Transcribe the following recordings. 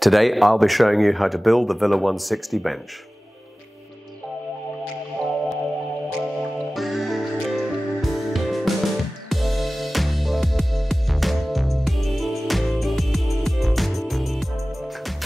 Today I'll be showing you how to build the Villa 160 bench.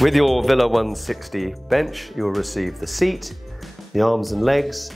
With your Villa 160 bench, you'll receive the seat, the arms and legs,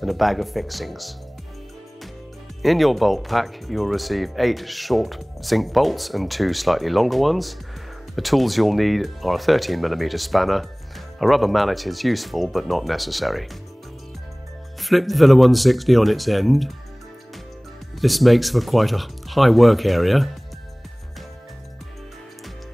and a bag of fixings. In your bolt pack, you'll receive eight short zinc bolts and two slightly longer ones. The tools you'll need are a 13mm spanner. A rubber mallet is useful but not necessary. Flip the Villa 160 on its end. This makes for quite a high work area.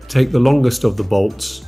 Take the longest of the bolts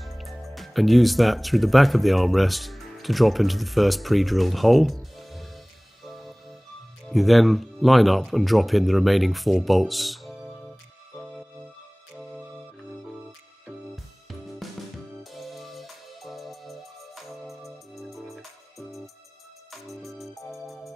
and use that through the back of the armrest to drop into the first pre-drilled hole. You then line up and drop in the remaining four bolts.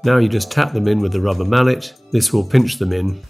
Now you just tap them in with the rubber mallet. This will pinch them in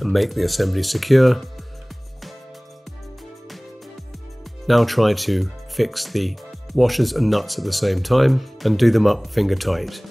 and make the assembly secure. Now try to fix the washers and nuts at the same time and do them up finger tight.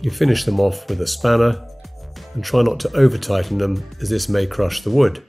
You finish them off with a spanner and try not to over tighten them as this may crush the wood.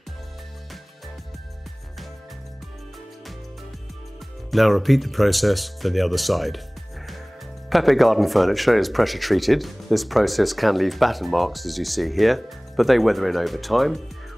Now repeat the process for the other side. Pepe Garden furniture is pressure treated. This process can leave batten marks as you see here, but they weather in over time.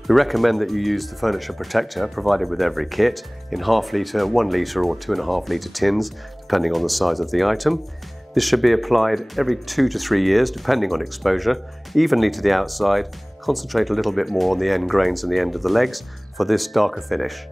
We recommend that you use the furniture protector provided with every kit in half litre, one litre or two and a half litre tins, depending on the size of the item. This should be applied every two to three years, depending on exposure, evenly to the outside. Concentrate a little bit more on the end grains and the end of the legs for this darker finish.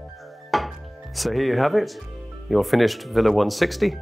So here you have it, your finished Villa 160.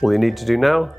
All you need to do now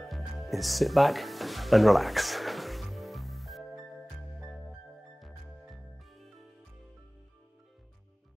is sit back and relax.